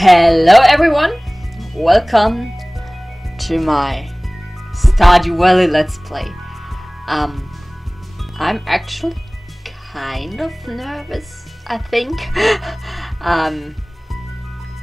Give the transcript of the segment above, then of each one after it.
Hello everyone! Welcome to my Stardew Valley Let's Play. Um, I'm actually kind of nervous, I think. um,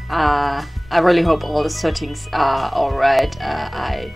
uh, I really hope all the settings are alright. Uh, I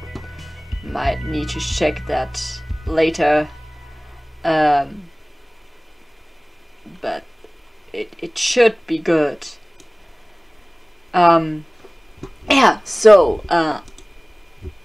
might need to check that later. Um, but it, it should be good. Um, yeah, so, uh,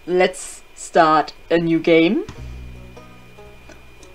let's start a new game.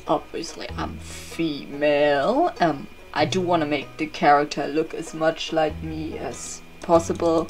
Obviously, I'm female. Um, I do want to make the character look as much like me as possible.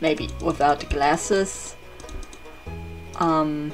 Maybe without the glasses. Um,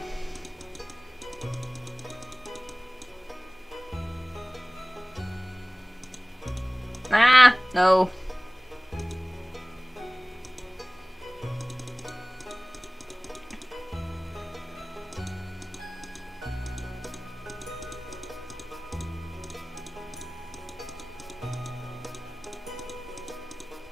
ah, no.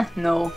No.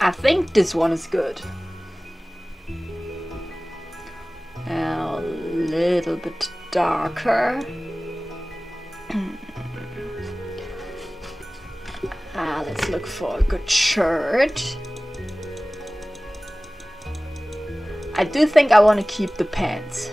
I think this one is good. A little bit darker. ah, let's look for a good shirt. I do think I want to keep the pants.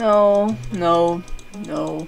No, no, no.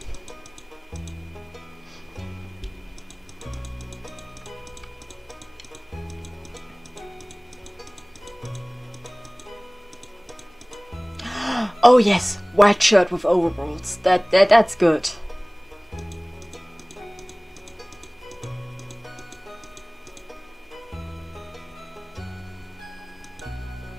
Oh yes, white shirt with overalls. That that that's good.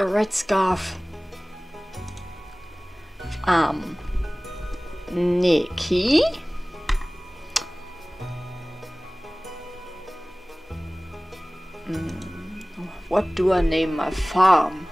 A red scarf. Um, Nikki. Mm, what do I name my farm?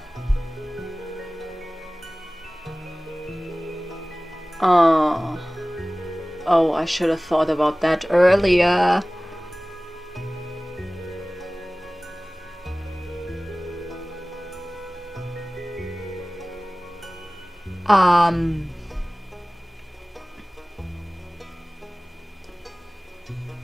Oh, oh, I should have thought about that earlier. Um,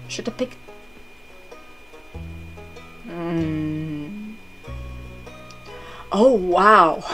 should I pick? Mm. Oh wow!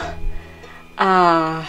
Uh,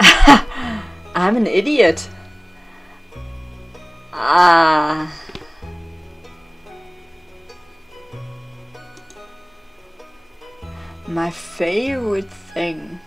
I'm an idiot. Ah. My favorite thing.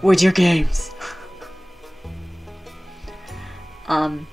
Video games. um.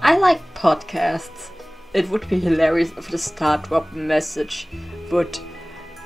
I like podcasts. It would be hilarious if the Stardrop message would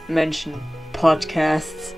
mention podcasts.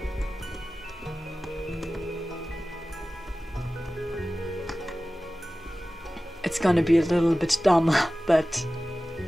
It's gonna be a little bit dumb, but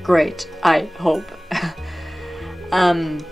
great, I hope. um,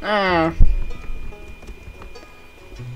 ah.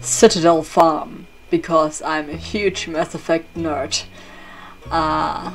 Citadel Farm, because I'm a huge Mass Effect nerd. Uh,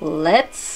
let's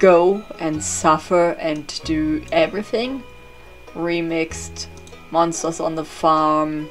go and suffer and do everything. Remixed monsters on the farm.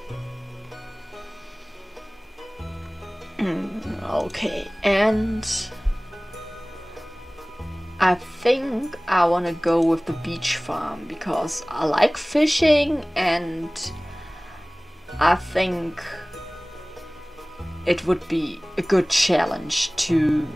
Mm, okay, and I think I want to go with the beach farm because I like fishing and I think it would be a good challenge to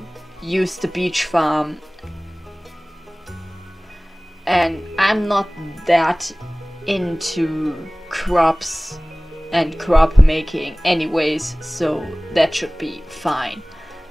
use the beach farm and I'm not that into crops and crop making anyways, so that should be fine.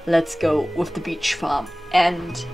Let's go with the beach farm and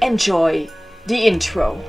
enjoy the intro.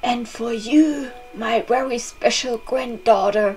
And for you, my very special granddaughter.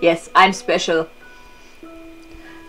Yes, I'm special.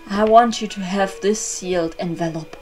I want you to have this sealed envelope.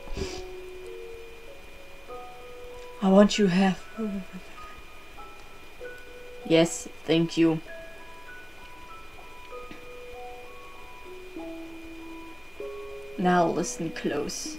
I want you to have. Yes, thank you. Now listen close.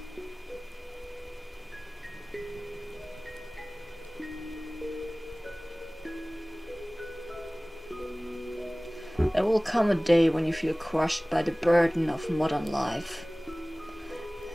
Will come a day when you feel crushed by the burden of modern life,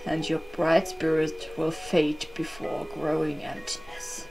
and your bright spirit will fade before growing emptiness.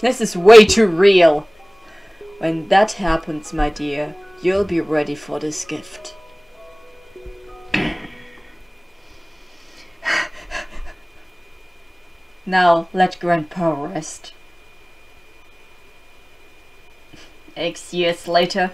This is way too real! When that happens, my dear, you'll be ready for this gift. now let Grandpa rest. X years later.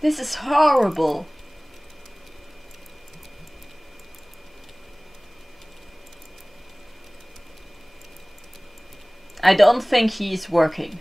This is horrible. I don't think he's working.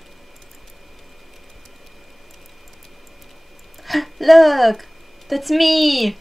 Look! That's me!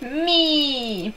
Me!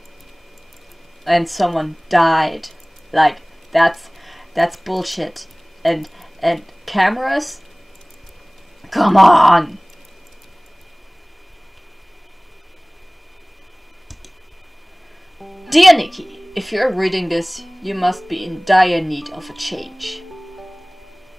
And someone died. Like that's that's bullshit. And and cameras? Come on. Dear Nikki, if you're reading this, you must be in dire need of a change.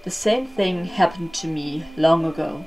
The same thing happened to me long ago.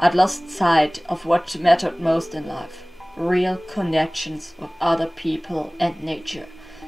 I'd lost sight of what mattered most in life real connections with other people and nature.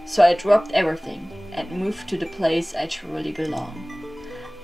So I dropped everything and moved to the place I truly belong.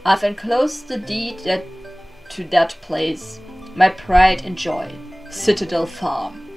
I've enclosed the deed that to that place, my pride and joy, Citadel Farm.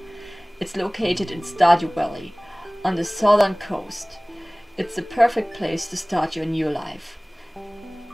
It's located in Stardew Valley, on the southern coast. It's the perfect place to start your new life.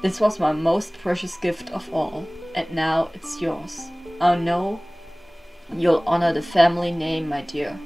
This was my most precious gift of all, and now it's yours. I know you'll honor the family name, my dear.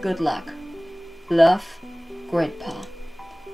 Good luck. Love, Grandpa.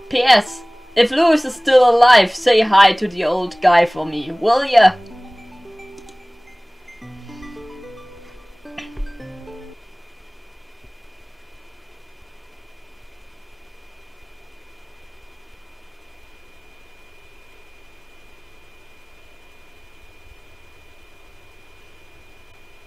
P.S. If Lewis is still alive, say hi to the old guy for me, will ya?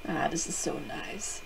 Ah, this is so nice.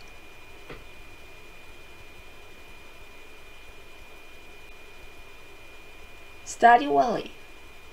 Stardew Valley,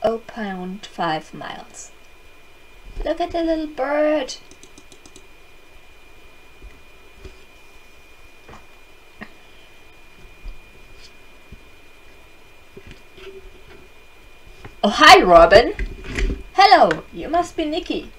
0.5 miles. Look at the little bird. Oh, hi, Robin. Hello, you must be Nikki.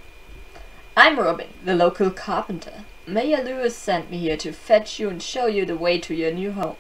I'm Robin, the local carpenter. Mayor Lewis sent me here to fetch you and show you the way to your new home.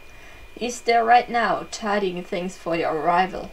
He's there right now, tidying things for your arrival.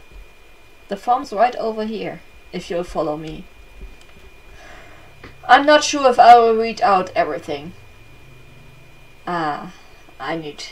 The farm's right over here, if you'll follow me. I'm not sure if I will read out everything. Ah, I need...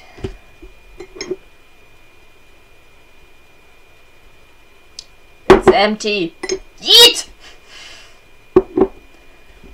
It's empty. Yeet!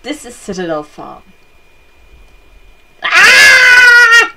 This is Citadel Farm. Ah!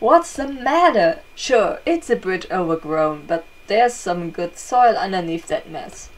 What's the matter? Sure, it's a bit overgrown, but there's some good soil underneath that mess.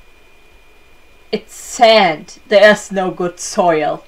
It's sand. There's no good soil.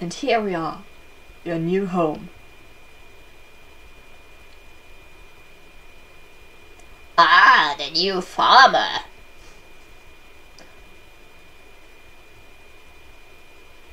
And here we are, your new home. Ah, the new farmer.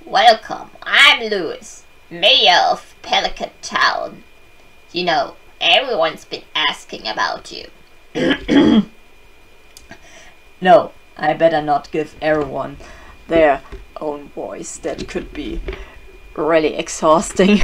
Welcome. I'm Lewis, mayor of Pelican Town. You know, everyone's been asking about you. No, I better not give everyone their own voice. That could be really exhausting.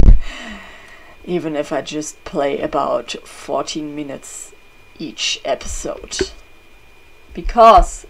Even if I just play about 14 minutes each episode. Because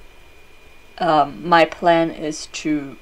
um, my plan is to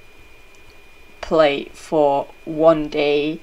play for one day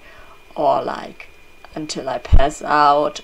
or like until I pass out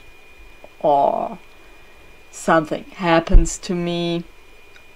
or something happens to me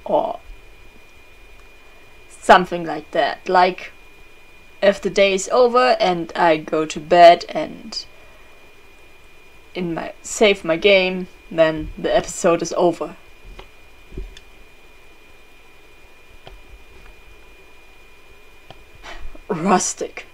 or something like that. Like if the day is over and I go to bed and in my save my game, then the episode is over. Rustic.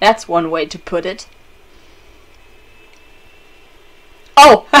That's one way to put it. Oh!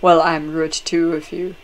well, I'm rude too if you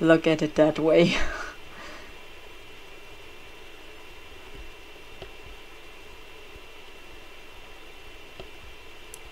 look at it that way.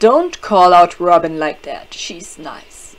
Don't call out Robin like that. She's nice.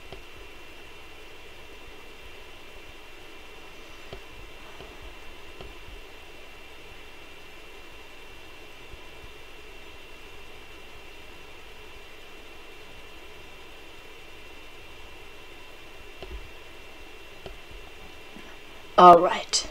All right.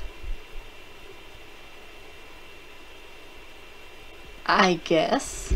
I guess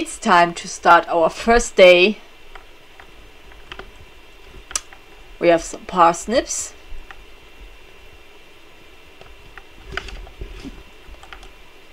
it's time to start our first day. We have some parsnips.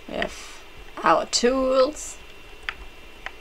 We have our tools.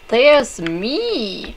There's me.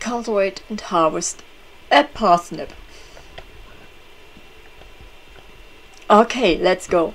Cultivate and harvest a parsnip. Okay, let's go.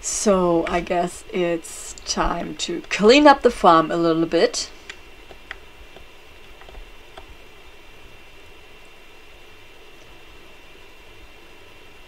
So I guess it's time to clean up the farm a little bit.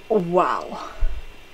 Wow,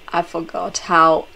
I forgot how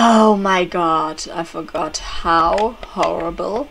Oh my god, I forgot how horrible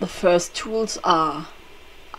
the first tools are.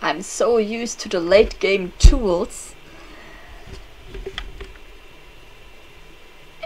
I'm so used to the late game tools.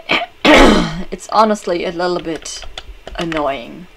it's honestly a little bit annoying.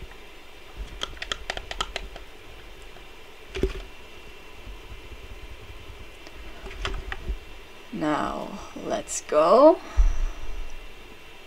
Now, let's go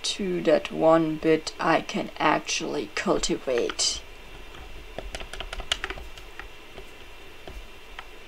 to that one bit I can actually cultivate.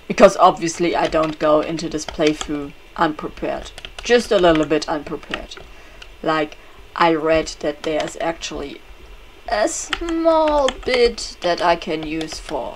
Because obviously I don't go into this playthrough unprepared. Just a little bit unprepared. Like, I read that there's actually a small bit that I can use for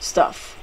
stuff.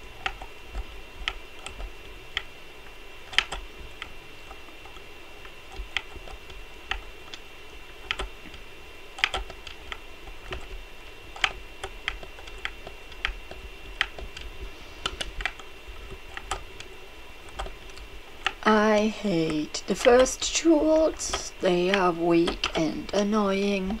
I hate the first tools. They are weak and annoying.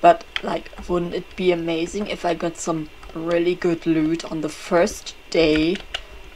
But, like, wouldn't it be amazing if I got some really good loot on the first day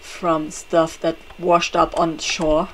from stuff that washed up on shore?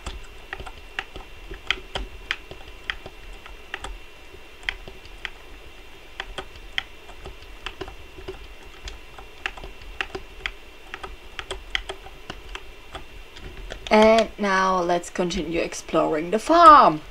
And now let's continue exploring the farm.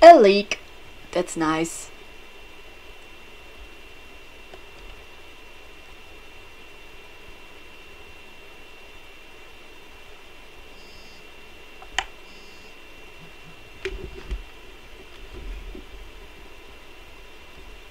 A leek. That's nice.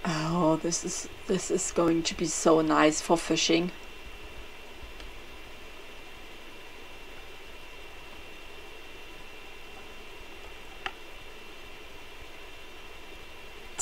Oh, this is this is going to be so nice for fishing.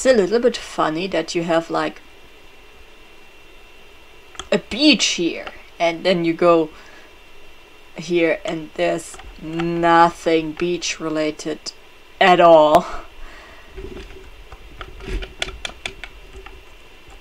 It's a little bit funny that you have like a beach here and then you go here and there's nothing beach related at all.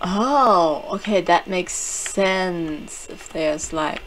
Oh, okay, that makes sense if there's like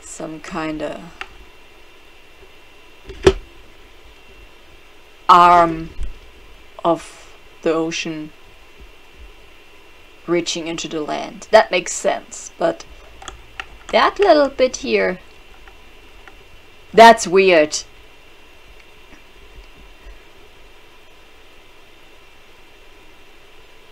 some kind of arm of the ocean reaching into the land. That makes sense, but that little bit here, that's weird.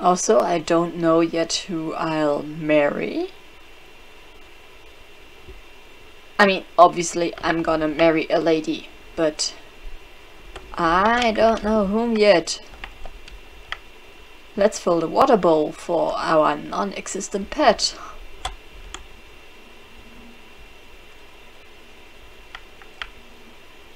Also, I don't know yet who I'll marry. I mean, obviously, I'm gonna marry a lady, but I don't know whom yet. Let's fill the water bowl for our non-existent pet.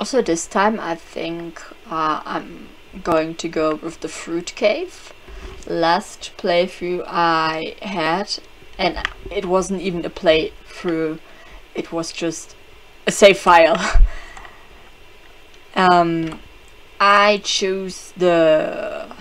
Also this time I think uh, I'm going to go with the fruit cave. Last playthrough I had and it wasn't even a playthrough, it was just a save file. um, I choose the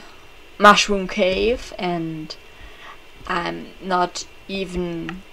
mushroom cave and I'm not even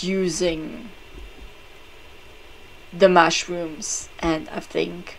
using the mushrooms and I think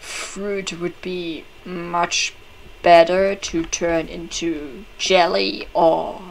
fruit would be much better to turn into jelly or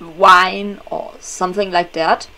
wine or something like that.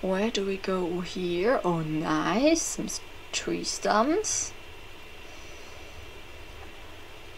Where do we go here? Oh nice, some tree stumps.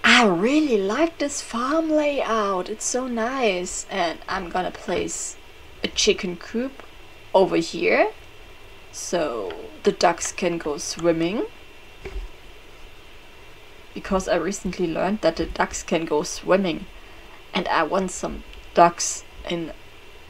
I really like this farm layout, it's so nice and I'm gonna place a chicken coop over here so the ducks can go swimming. Because I recently learned that the ducks can go swimming and I want some ducks in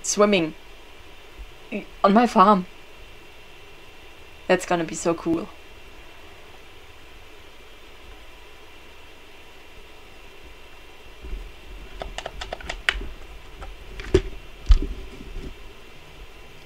swimming on my farm. That's gonna be so cool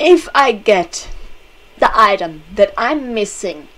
if I get the item that I'm missing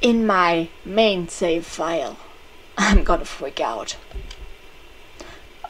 in my main save file, I'm gonna freak out.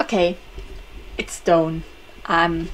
Okay, it's done. I'm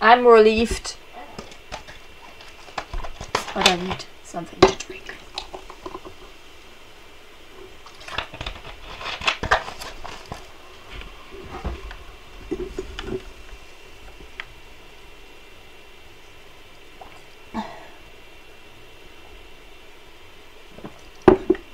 I'm relieved. But I need something to drink.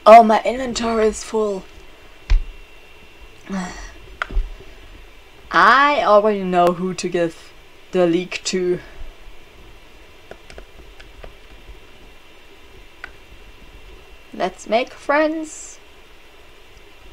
Oh, my inventory is full. I already know who to give the leek to. Let's make friends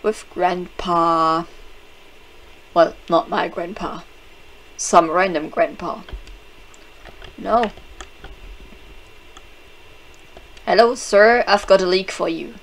with grandpa. Well, not my grandpa. Some random grandpa. No. Hello, sir. I've got a leek for you.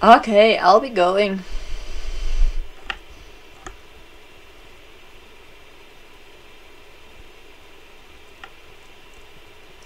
Okay, I'll be going.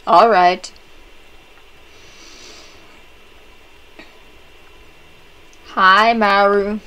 Alright. Hi, Maru.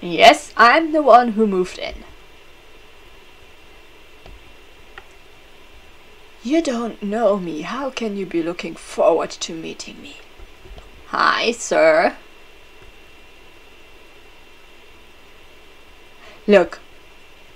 Yes, I'm the one who moved in. You don't know me. How can you be looking forward to meeting me? Hi, sir. Look,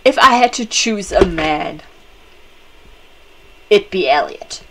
if I had to choose a man, it'd be Elliott.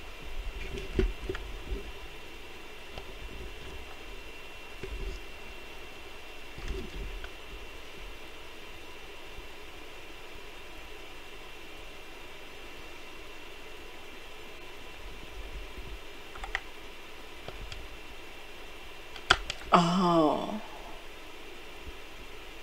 Oh.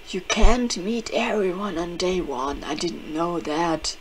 You can't meet everyone on day one. I didn't know that.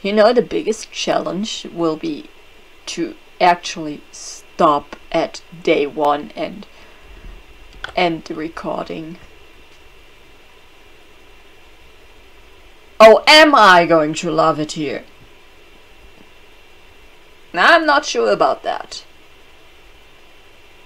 You know, the biggest challenge will be to actually stop at day one and end the recording. Oh, am I going to love it here? I'm not sure about that.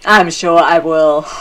I'm sure I will.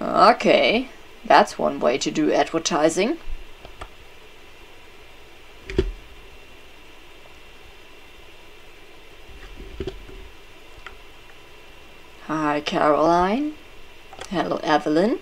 Okay, that's one way to do advertising. Hi, Caroline. Hello, Evelyn.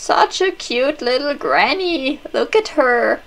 Such a cute little granny. Look at her.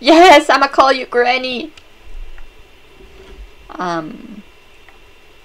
Yes, I'ma call you granny. Um,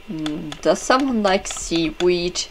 mm, does someone like seaweed?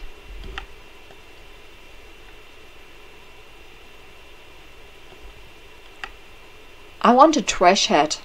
I want a trash hat.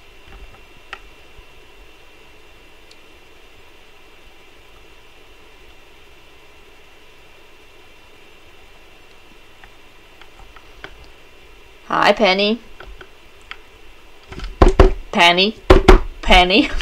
Hi, Penny. Penny. Penny.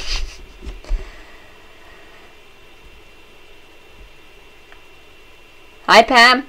Hi, Pam.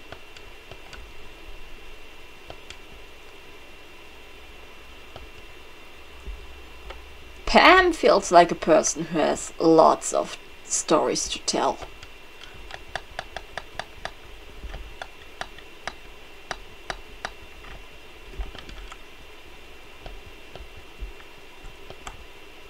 Pam feels like a person who has lots of stories to tell.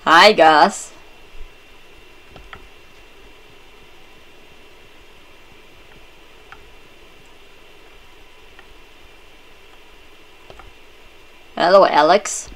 Hi, Gus. Hello, Alex.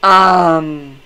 Um...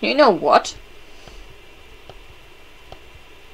You know what?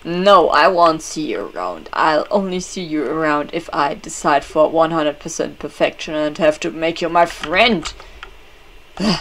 No, I won't see you around. I'll only see you around if I decide for 100% perfection and have to make you my friend.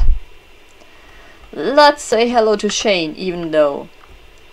Let's say hello to Shane, even though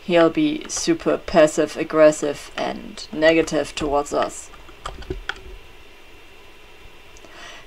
he'll be super passive aggressive and negative towards us.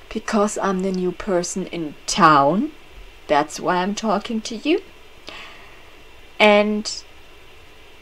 Because I'm the new person in town. That's why I'm talking to you. And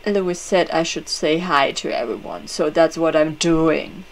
Lewis said I should say hi to everyone, so that's what I'm doing.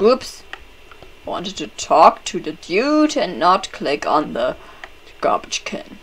Oops. Wanted to talk to the dude and not click on the garbage can.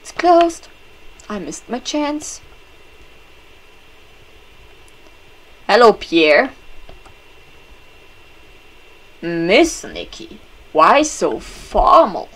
It's closed. I missed my chance. Hello, Pierre. Miss Nikki, why so formal?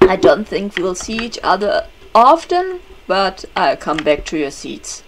I don't think we'll see each other often, but I'll come back to your seats.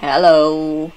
Hello.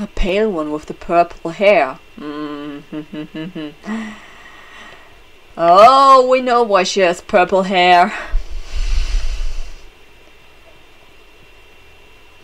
A pale one with the purple hair. Mm-hmm. Oh, we know why she has purple hair.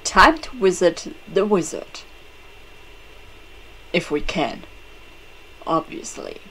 Time to visit the wizard. If we can. Obviously.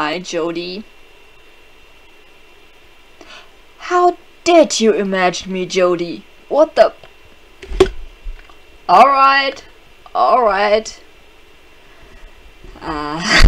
Jodi. How did you imagine me, Jodi? What the? Alright, alright. Uh,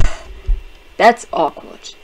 that's awkward.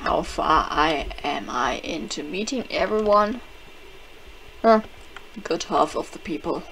How far I am I into meeting everyone? Huh, good half of the people.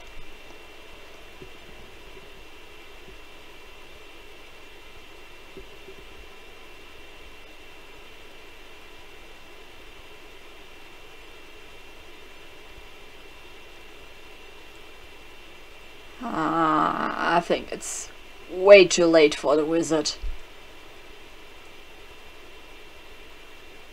Uh, I think it's way too late for the wizard.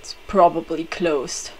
It's probably closed.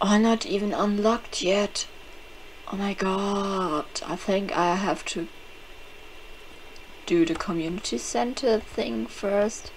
Oh, not even unlocked yet. Oh my god, I think I have to do the community center thing first.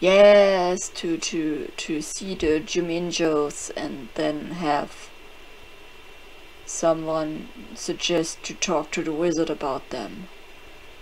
Yes, to to to see the Junimos and then have someone suggest to talk to the wizard about them.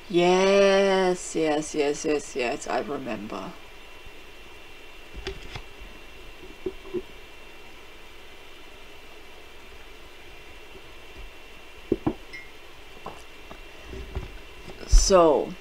Yes, yes, yes, yes, yes, I remember. So,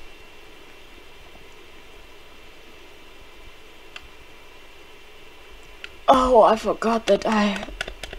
Oh, I forgot that I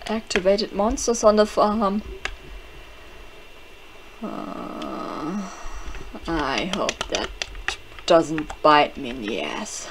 activated monsters on the farm. Uh, I hope that doesn't bite me in the ass.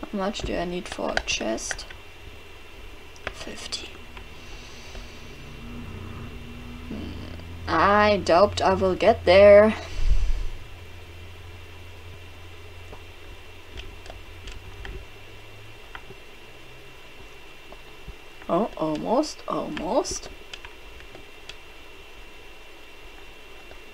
How much do I need for a chest? 50. Hmm, I doubt I will get there. Oh, almost, almost.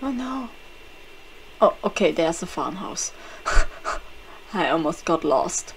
Oh no. Oh, okay, there's a farmhouse. I almost got lost.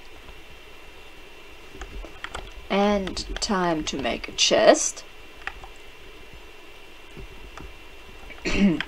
And time to make a chest.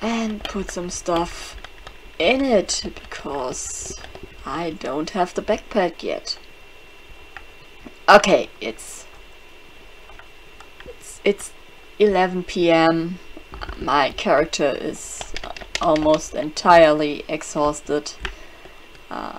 and put some stuff in it because I don't have the backpack yet. Okay, it's it's it's 11 p.m. My character is almost entirely exhausted. Uh,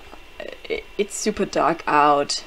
it, it's super dark out.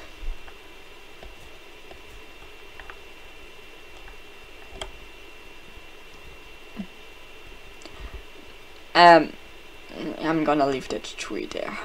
Um, I'm gonna leave that tree there.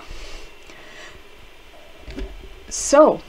So,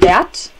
that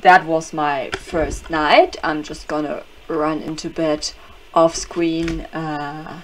that was my first night. I'm just gonna run into bed off screen uh,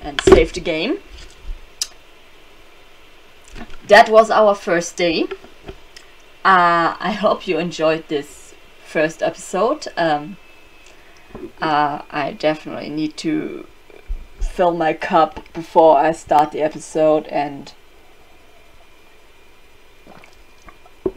and save the game. That was our first day. Uh, I hope you enjoyed this first episode. Um, uh, I definitely need to fill my cup before I start the episode and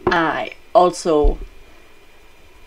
I also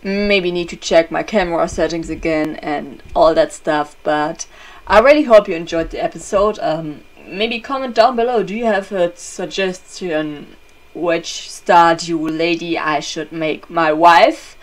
maybe need to check my camera settings again and all that stuff but I really hope you enjoyed the episode um, maybe comment down below do you have a suggestion which Stardew lady I should make my wife.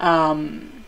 Um,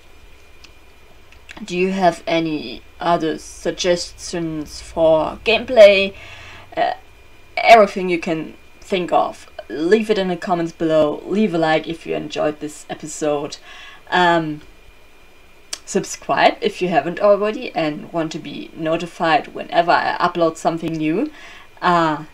do you have any other suggestions for gameplay? Uh, everything you can think of. Leave it in the comments below. Leave a like if you enjoyed this episode. Um, subscribe if you haven't already and want to be notified whenever I upload something new. Uh,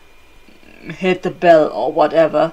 hit the bell or whatever.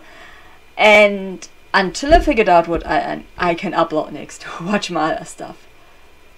And until I figured out what I I can upload next, watch my other stuff.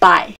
Bye.